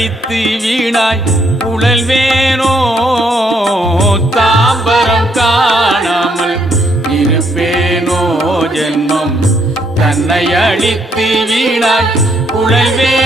ஜென்மம் தன்னை அழித்து வீணாய் உழல்வேனோ தாம்பரம் காணாமல் இருப்பேனோ ஜென்மம் தன்னை அழித்து வீணாய் உழல்வேனோ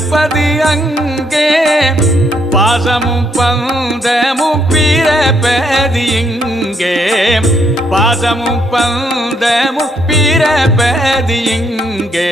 அறுப்பது அங்கே. பாசமும் பந்தமும் பிறப்பது இங்கே. பாசமும் பந்தமும் பிறப்பது இங்கே.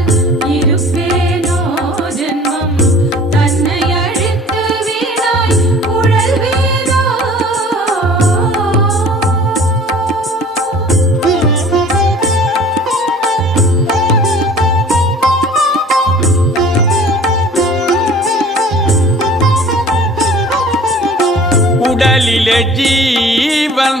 உடலிலே ஜீவன்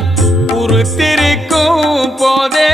உருத்திருக்கும் போதே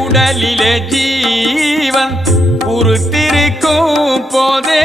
உடலிலே ஜீவன் உருத்திருக்கும் போதே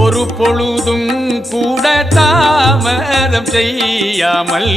ஒரு பொழுதும் கூட தாமதம் செய்யாமல்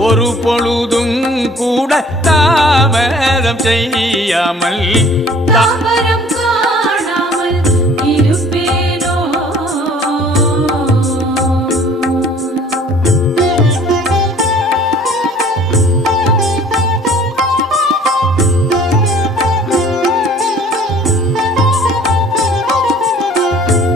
ஒரு பொழுதும் கூட தாமதம் செய்யாமல்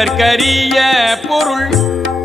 பெறுதற்கரிய பொருள்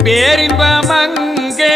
பேரின்பமங்கே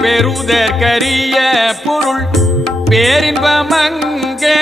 பெறுதற்கரிய பொருள் பேரின்பமங்கே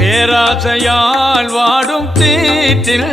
பேராசையால் வாடும் தீத்தில்பமெங்கே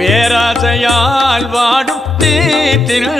பேராசையால் வாடும் தீத்தில்பமெங்கே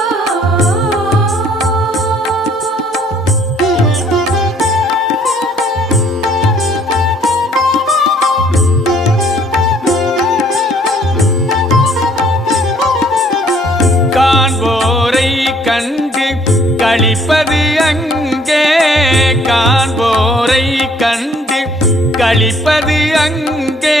கண்டு கழிப்பது அங்கே.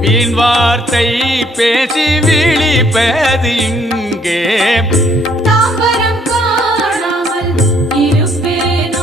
வீண் வார்த்தை பேசி விழிப்பது இங்கே. இருப்பேனோ?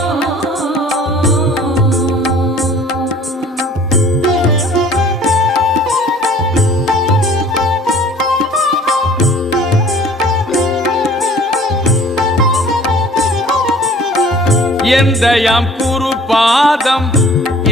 எந்தயாம் குரு பாதம்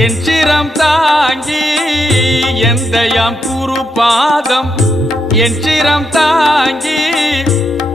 என் சிரம் தாங்கி எந்தயாம் குரு பாதம் என் சிரம் தாங்கி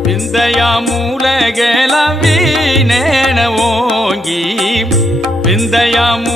விந்தயாம் மூலகெலாம் வீணேன ஓங்கி விந்தயாம்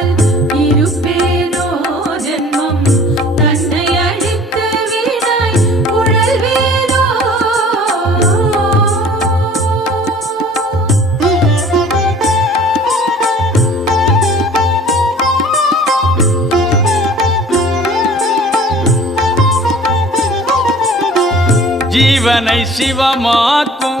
ஜீவனை சிவமாக்கும்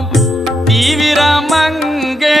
தீவிரமங்கே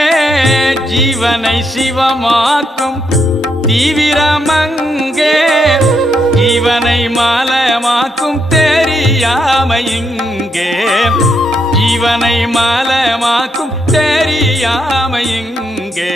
ஜீவனை சிவமாக்கும் தீவிரமங்கே ஜீவனை மாலமாக்கும் தெரியாம இங்கே ஜீவனை மாலமாக்கும் தெரியாம இங்கே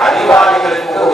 அறிவாளிகளுக்கு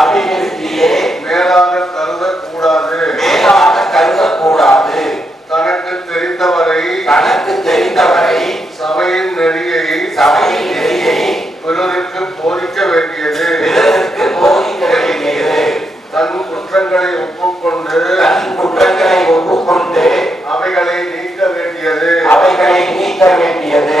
குற்றங்களை ஒப்புக்கொண்டு குற்றங்களை ஒப்புக்கொண்டு அவைகளை நீக்க வேண்டியது. அவைகளை நீக்க வேண்டியது.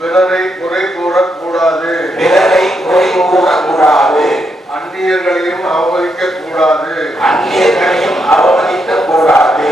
பிறரை குறை கூறக்கூடாது. பிறரை குறை கூறக்கூடாது. அந்நியர்களையும் அவமதிக்க கூடாது அந்நியர்களையும் அவமதிக்க கூடாது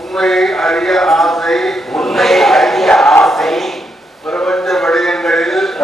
உண்மையை அறிய ஆசை. உண்மையை அறிய ஆசை. பிரபஞ்ச வடிவங்களில்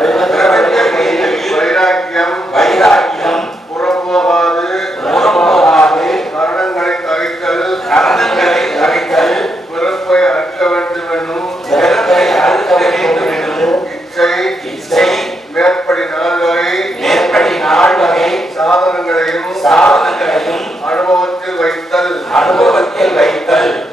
வைராக்கியம். வைராக்கியம்.